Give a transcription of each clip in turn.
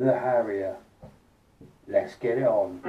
the Harrier. Let's get it on.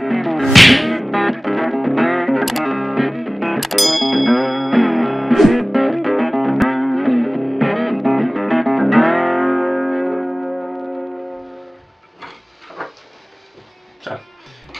So,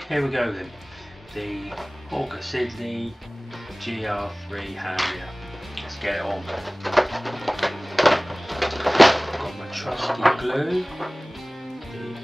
here we go then. The Hawker Siddeley GR3 Harrier. Let's get it on. Got my trusty glue, the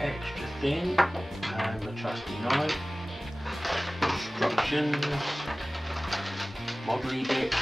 extra thin, and my trusty knife. Instructions, modelly bits.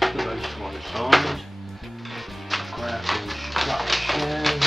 Put those to one side. Grab the instructions.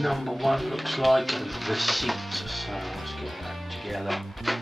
Number one looks like a receipt, so let's get that together.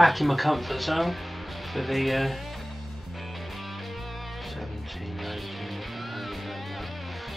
Back in my comfort zone for the uh, 17, 18, uh,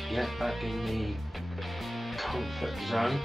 yeah, back in the comfort zone.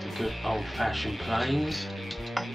The good old fashioned planes. I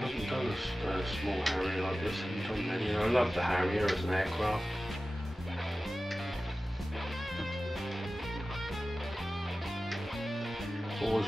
haven't done a small Harrier like this, I haven't done many. I love the Harrier as an aircraft.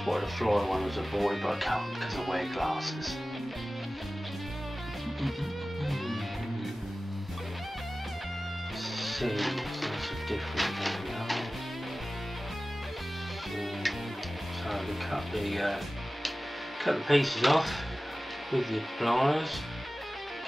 Wanted to fly one was a boy, but I can't because I wear glasses. See, so that's a different one. Mm, So cut the uh, cut the pieces off with the pliers,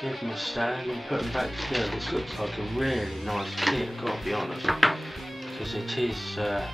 give them a stand and put them back together. This looks like a really nice kit, I've got to be honest, because it is uh,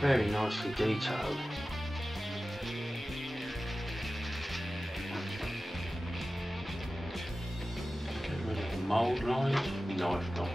very nicely detailed. Get rid of the mould lines, knife gone.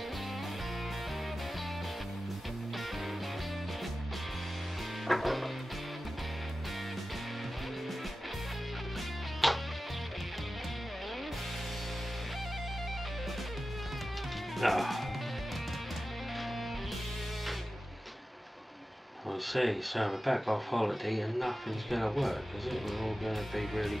See, so we're back off holiday and nothing's going to work, is it? We're all going to be really...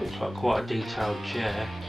Looks like quite a detailed chair.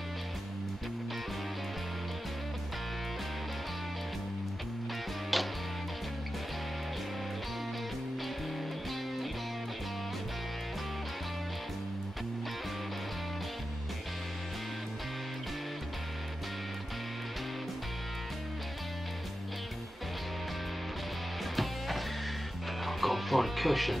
Cushion.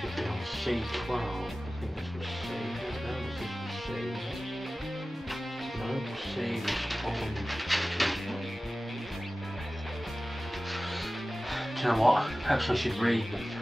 Should be on C12. I think this was C. No, this C. No, C was on. Do you know what? Perhaps I should read them.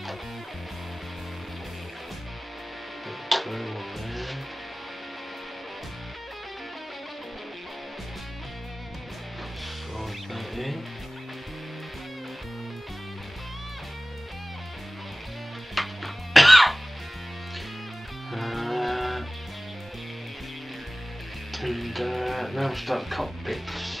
We'll start cockpits,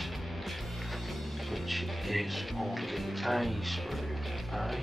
which is on the A sprue. A.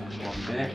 That's one bit.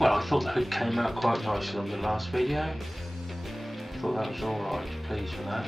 Well, I thought the hood came out quite nicely on the last video. I thought that was alright, pleased with that.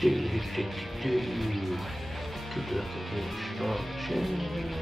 Do, do, do, do. Good look at the instructions.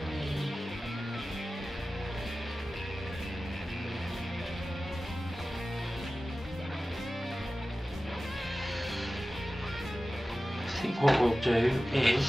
I think what we'll do is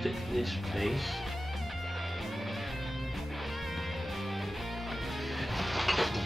stick this piece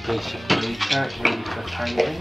a piece of Blu Tack ready for painting.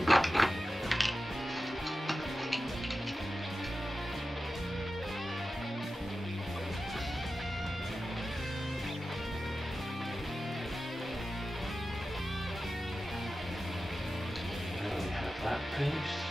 We have that piece.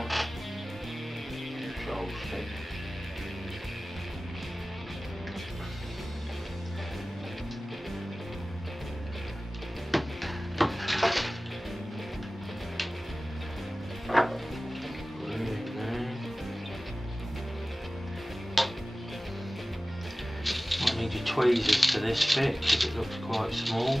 Tweezers to this bit because it looks quite small.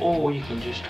Or you can just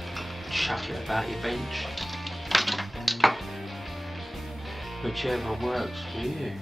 chuck it about your bench. Whichever works for you.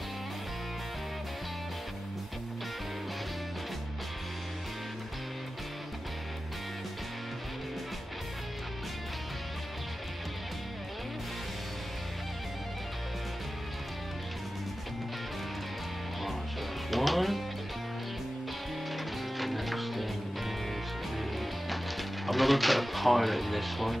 Pilot in this one.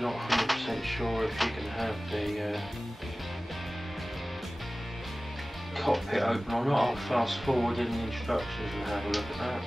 Not 100% sure if you can have the uh, cockpit open or not. I'll fast forward in the instructions and have a look at that.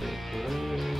Bit blue.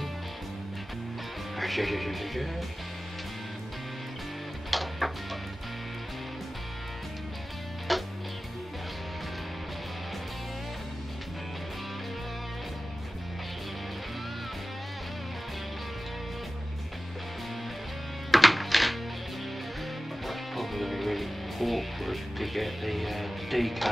Sure, sure, sure,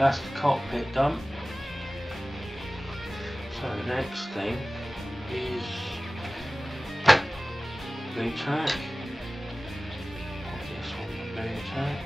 That's the cockpit done. So the next thing is Blu Tack. Put this on the tack.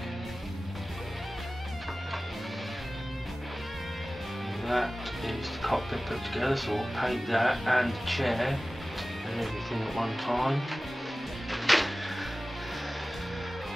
that is the cockpit put together, so we'll paint that and the chair and everything at one time.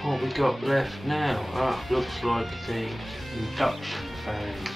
What we got left now? Ah, looks like the induction fans.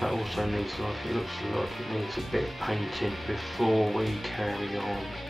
That also needs like it looks like it needs a bit of painting before we carry on.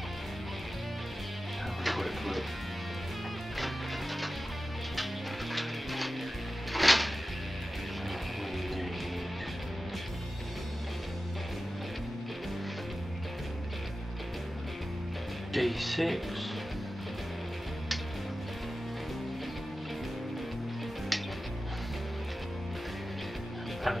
A7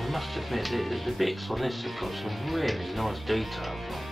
I must admit the, the bits on this have got some really nice detail on.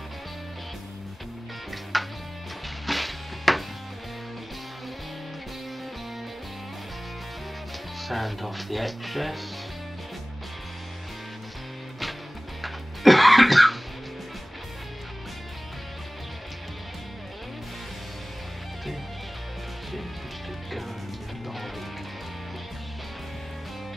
Sand off the excess.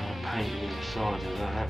I'll paint the inside of that.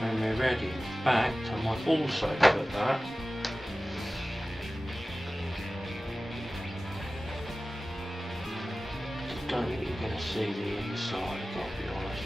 When we're ready and backed, I might also put that I don't think you're going to see the inside, I've got to be honest.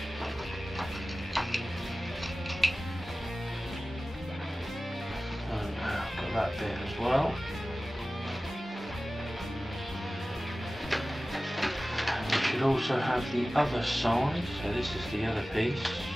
And uh, I've got that bit as well. Also have the other side, so this is the other piece.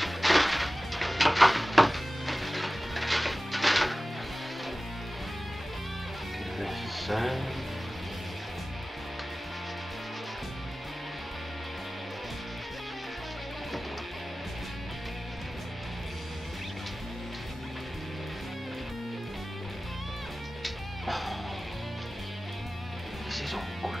Is awkward.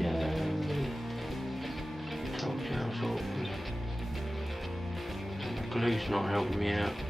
Yay. Told you I was. The glue's not helping me out.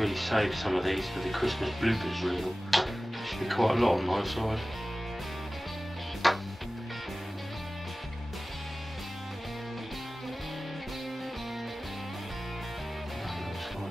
Really save some of these for the Christmas bloopers reel. Should be quite a lot on my side.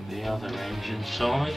The other engine side.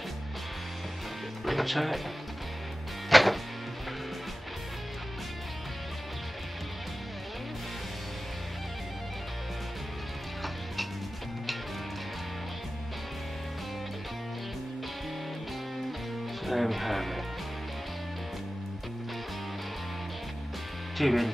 Blue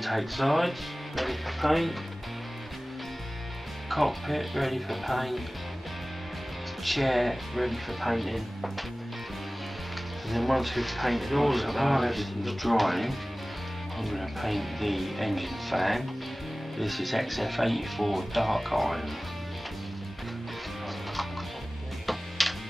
Intake sides, ready for paint. Cockpit ready for paint. Chair ready for painting. And then once we've painted all of that, everything's drying, I'm going to paint the engine fan. This is XF84 Dark Iron.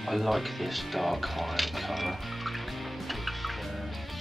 I like this dark iron colour.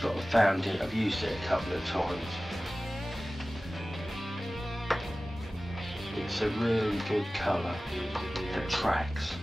Sort of found it, I've used it a couple of times. It's a really good colour that tracks.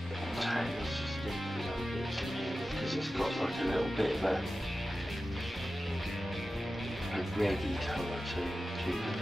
Because it's got like a little bit of a, a reddy colour to, to the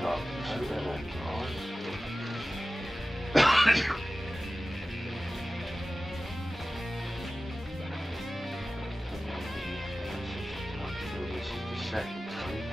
is the second time.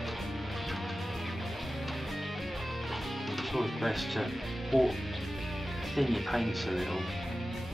It's always best to or thin your paints a little,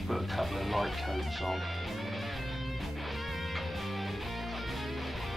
put a couple of light coats on.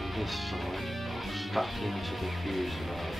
And this side I've stuck into the fuselage.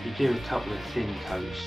If you do a couple of thin coats,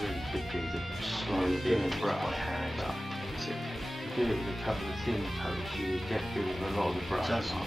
really could do the slow bit by hand up. If you do it with a couple of thin coats, you get rid of a lot of the brush. Doesn't.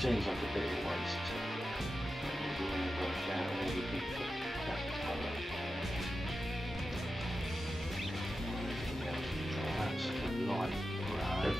Seems like a bit of a waste.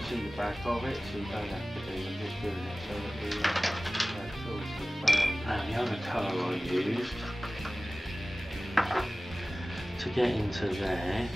See the back of it, so you don't have to do I'm just doing it so that the uh, fills the brown. And the other colour I used to get into there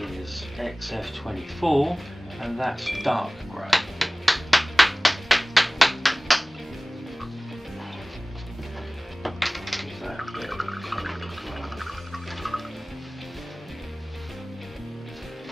is XF24 and that's dark grey.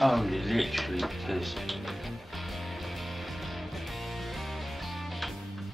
Oh, Only literally because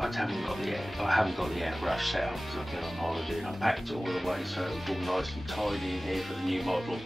I haven't got the air, I haven't got the airbrush set up because I've been on holiday and I packed it all away so it's all nice and tidy in here for the new model.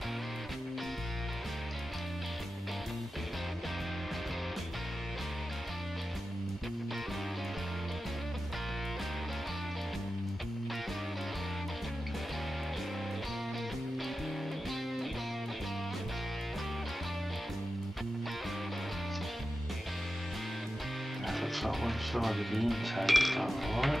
That one side of the intake's done alright.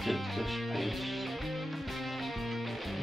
Stick this piece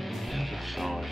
on the other side.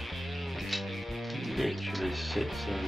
It literally sits in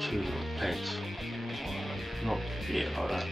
two little pegs. Not yet like that,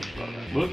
just like that. Whoop.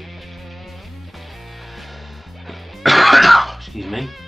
Excuse me.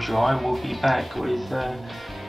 Dry we'll be back with uh,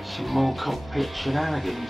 some more cockpit shenanigans.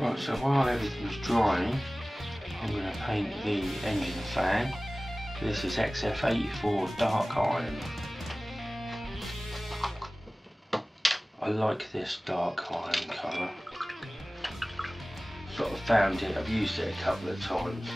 Right, so while everything's drying, I'm going to paint the engine fan. This is XF84 Dark Iron. I like this dark iron colour. Sort of found it, I've used it a couple of times.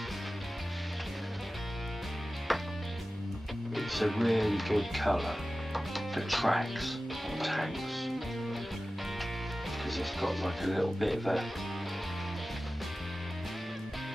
It's a really good colour for tracks or tanks. Because it's got like a little bit of a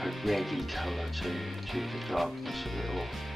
a reddy colour to to the darkness of it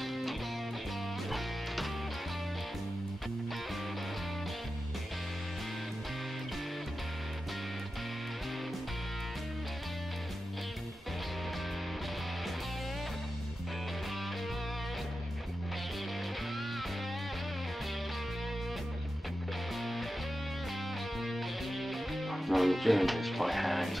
all. I'm doing this by hand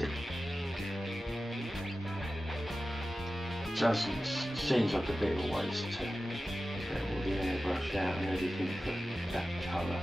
it doesn't seems like a bit of a waste to get all the airbrush out and everything for that colour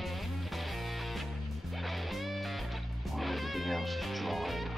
while everything else is drying.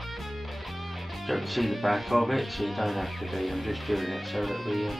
Don't see the back of it so you don't have to be, I'm just doing it so that we uh,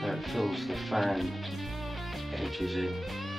so it fills the fan edges in.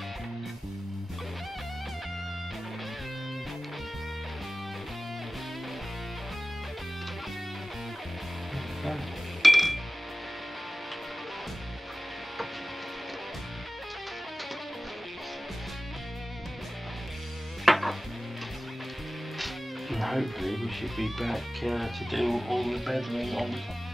We should be back uh, to do all the bedding on the top.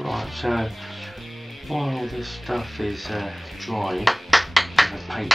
Right, so while this stuff is uh, drying, I'm going to paint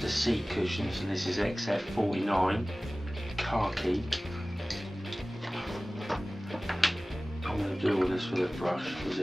the seat cushions, and this is XF49 khaki. I'm going to do all this with a brush because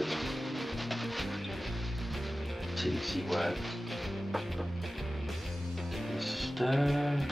it's easy work. A stir.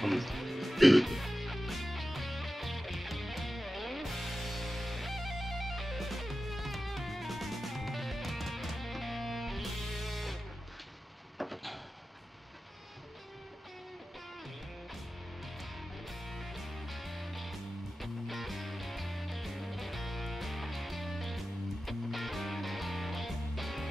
Coming down with some. There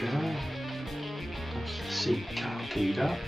go. That's the seat keyed up.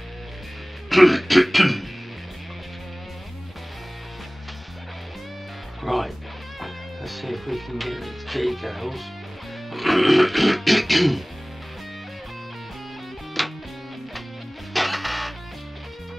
right, let's see if we can get these decals.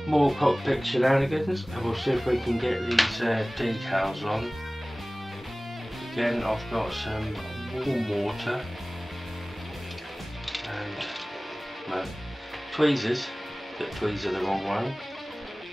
More cockpit shenanigans, and we'll see if we can get these uh, decals on. Again, I've got some warm water well, tweezers, but tweezer the wrong way.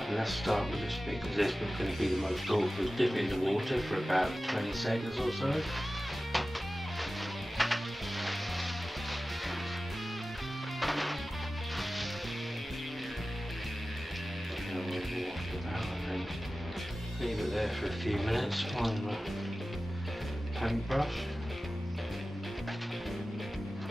And let's start with this because this one's going to be the most awkward. Dip in the water for about 20 seconds or so.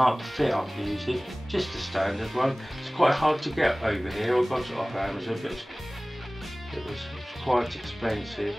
Mark Fit I'm using, just a standard one. It's quite hard to get over here. I got it off Amazon, but it was quite expensive.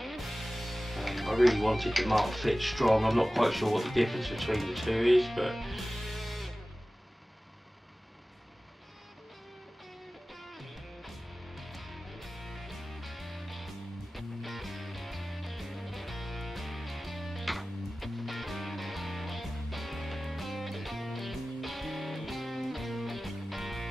Um, I really wanted the Mark Fit strong. I'm not quite sure what the difference between the two is, but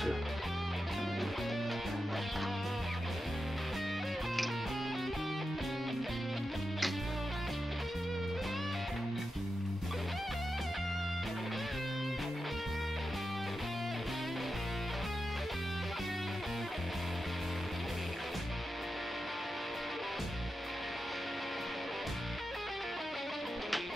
是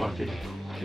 I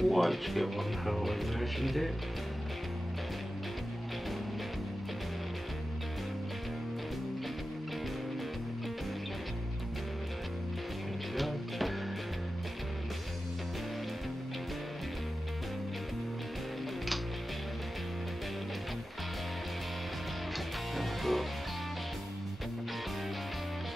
quite get one how I go.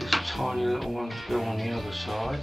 This tiny little one to go on the other side.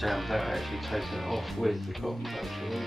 Down without actually taking it off with the cotton battery.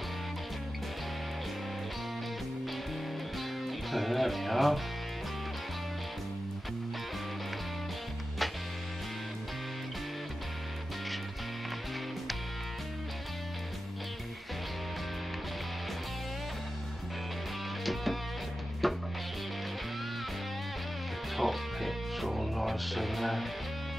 So there we are.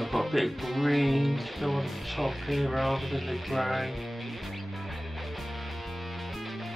I've got a bit of green to go on the top here rather than the grey.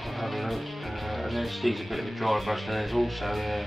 I'll have a look. Uh, and this needs a bit of a dry brush and there's also a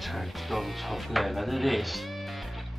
tag to go on the top there. Now this,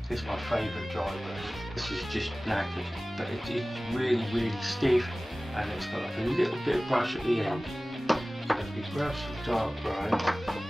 this is my favourite dry brush. This is just knackered, but it, it's really, really stiff and it's got like a little bit of brush at the end. So if we grab some dark grey,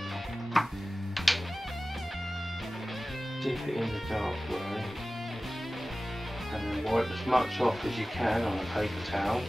dip it in the dark grey and then wipe as much off as you can on a paper towel.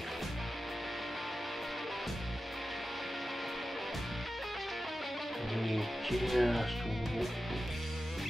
And then just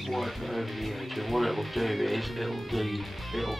wipe it over the edge and what it will do is it'll do it'll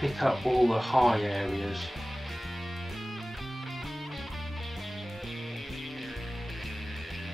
pick up all the high areas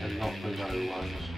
and not the low ones.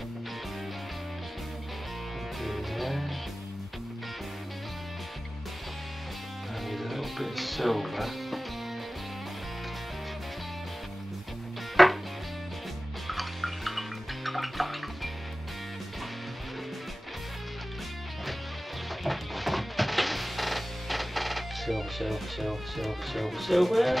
Silver, silver.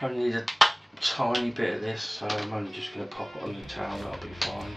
I need a tiny bit of this, so I'm only just going to pop it on the towel, that'll be fine.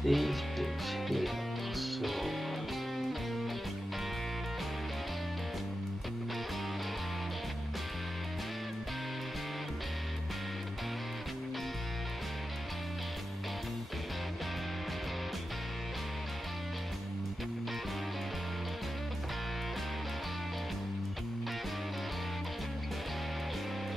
These bits here, so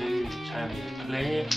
X22 Tamiya Clear.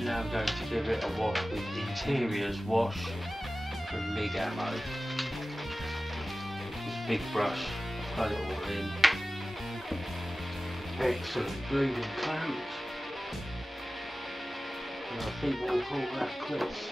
Now I'm going to give it a wash with Interiors Wash from Mig Ammo. This big brush, got it all in. Excellent bleeding clamped. And I think we'll call that quits.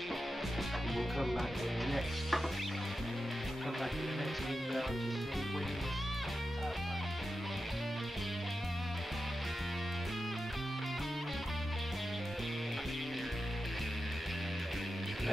And we'll come back in the next come back in the next video to see when this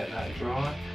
that dry.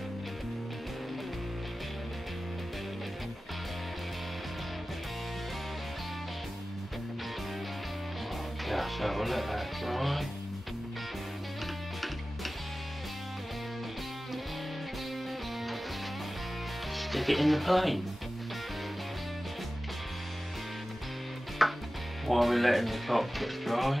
While we're letting the cockpit dry,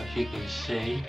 as you can see,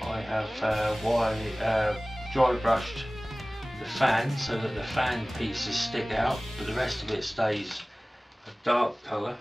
I have uh, wire, uh, dry brushed the fan so that the fan pieces stick out, but the rest of it stays a dark colour.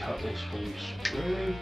Cut this one screw.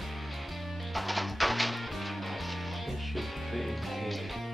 This should fit here.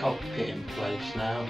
Cockpit in place now.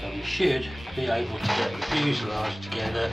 So we should be able to get the fuselage together.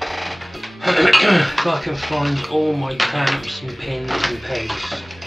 if I can find all my clamps and pins and pegs.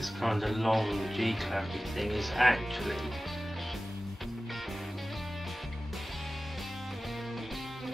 This kind of long G-clappy thing is actually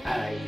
a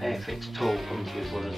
Airfix tool comes with one of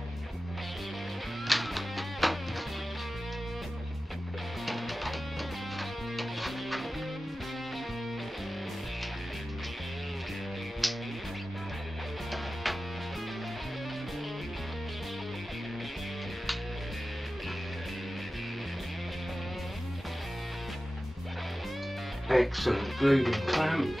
Excellent, glued and clamped.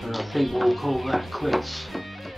And I think we'll call that quits.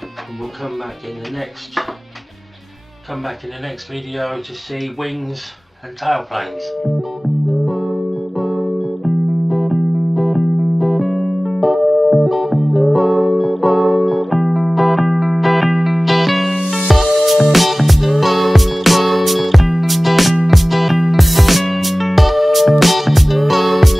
And we'll come back in the next come back in the next video to see wings and tailplanes.